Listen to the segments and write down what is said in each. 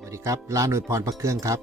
สวัสดีครับ ร้านอวยพรพระเครื่องครับ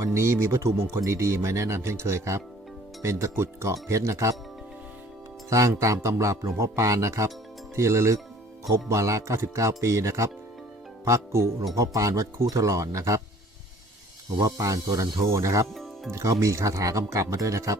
วันนี้มีวัตถุมงคลดีๆ มาแนะนำเช่นเคยครับ เป็นตะกรุดเกาะเพชรนะครับ สร้างตามตำรับหลวงพ่อปานนะครับ ที่ระลึกครบวาระ 99 ปีนะครับพระกุหลวงพ่อปานวัดคู่ถลอนนะครับหลวงพ่อปานโซดันโทนะครับก็มีคาถากำกับมาด้วยนะครับ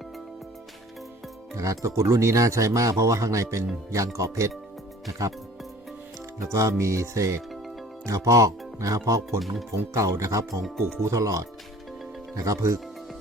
นะครับตะกรุดรุ่นนี้น่าใช้มากเพราะว่าข้างในเป็นยันเกาะเพชรนะครับ แล้วก็มีเสกนะพอก นะครับเพอกผลผงเก่านะครับของกุคู่ตลอดนะครับคือ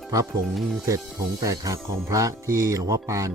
พระผงเสร็จผงแตกหักของพระที่หลวงพ่อปาน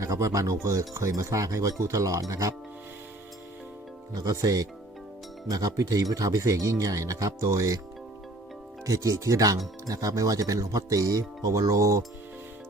นะครับวัดบานโอเคยเคยมาสร้างให้วัดคู่ตลอดนะครับ แล้วก็เสกนะครับพิธีพุทธาพิเศษยิ่งใหญ่นะครับ โดยเกจิชื่อดังนะครับ ไม่ว่าจะเป็นหลวงพ่อตีปวโร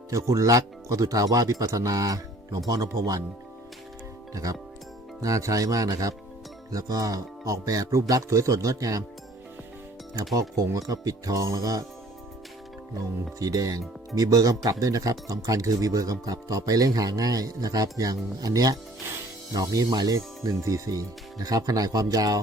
เจ้าคุณรักวัตุตาวาสวิปัสสนา หลวงพ่อนพวรรณนะครับ น่าใช้มากนะครับ แล้วก็ออกแบบรูปลักษณ์สวยสดงดงามนะพอกผงแล้วก็ปิดทองแล้วก็ลงสีแดง มีเบอร์กำกับด้วยนะครับสำคัญคือมีเบอร์กำกับต่อไปเล่งหาง่ายนะครับ อย่างอันเนี้ยดอกนี้หมายเลข 144 นะครับ ขนาดความยาว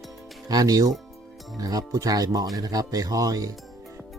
5 นิ้วนะครับ ผู้ชายเหมาะเลยนะครับ ไปห้อย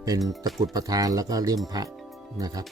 เป็นตะกรุดประธานแล้วก็เลี่ยมพระนะครับ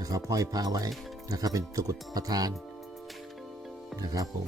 นะครับห้อยพระไว้นะครับ เป็นตะกรุดประธานนะครับผม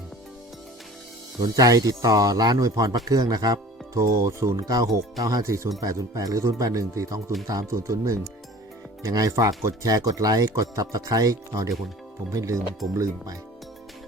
สนใจติดต่อร้านอวยพรพระเครื่องนะครับ โทร 0 9 6 9 5 4 0 8 0 8 หรือ 0 8 1 4 2 0 3 0 0 1 ยังไงฝากกดแชร์กดไลค์กดตับตะไคร้อ๋อเดี๋ยวผมผมให้ลืมผมลืมไป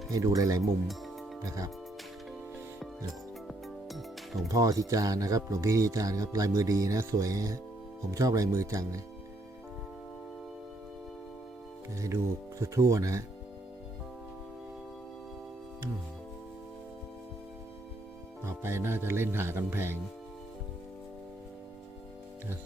ให้ดูหลาย ๆ มุมนะครับหลวงพ่อที่จานนะครับหลวงพี่ที่จานครับลายมือดีนะ สวยนะผมชอบลายมือจังเลยให้ดูทั่วๆนะฮะ ต่อไปน่าจะเล่นหากันแพง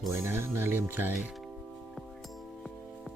สวยนะ น่าเลี่ยมใช้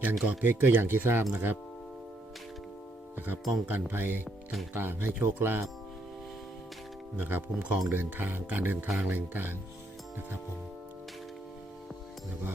ยันกอเพชรก็อย่างที่ทราบนะครับ นะครับ ป้องกันภัยต่างๆ ให้โชคลาภนะครับคุ้มครองเดินทางการเดินทางอะไรต่างๆนะครับผมแล้วก็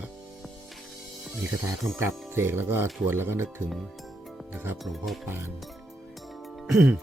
มีคาถากำกับเสกแล้วก็สวดแล้วก็นึกถึงนะครับหลวงพ่อปาน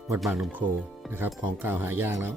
วัดบางนมโคนะครับ ของเก่าหายากแล้ว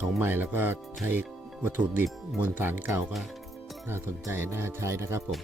ของใหม่แล้วก็ใช้วัตถุดิบมวลสารเก่าก็น่าสนใจน่าใช้นะครับผม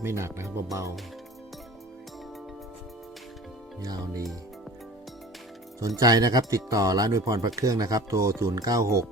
ไม่หนักนะครับเบาๆยาวดีสนใจนะครับติดต่อร้านอวยพรพระเครื่องนะครับ โทร 0 9 6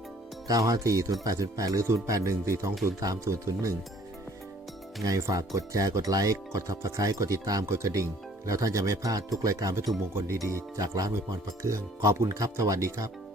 9 5 4 0 8 0 8 หรือ 0 8 1 4 2 0 3 0 0 1 ไงฝากกดแชร์ กดไลค์ กด subscribe กดติดตาม กดกระดิ่งแล้วท่านจะไม่พลาดทุกรายการวัตถุมงคลดีๆ จากร้านอวยพรพระเครื่อง ขอบคุณครับ สวัสดีครับ